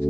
I.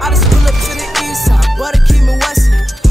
I just pull up to the east side, but it keep me.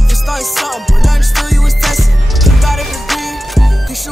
You started something, but learn still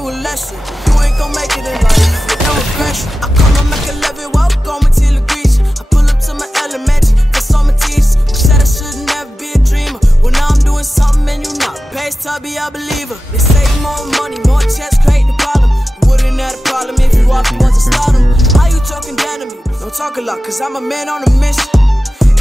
you a lesson. You ain't gon' make it in life no regression. I come to make a levy, welcome until the grease. I pull up to my elementary, that's all my teeth. Said I should never be a dreamer. Well, now I'm doing something and you not. Pace to be a believer. They say more money, more checks create the problem. Wouldn't have a problem if you walked once and stardom. How you talking down to me? Don't talk a lot, cause I'm a man on a mission.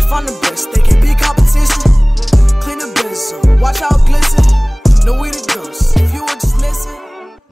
If I'm the best,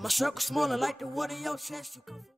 my circle smaller like the one in your chest. You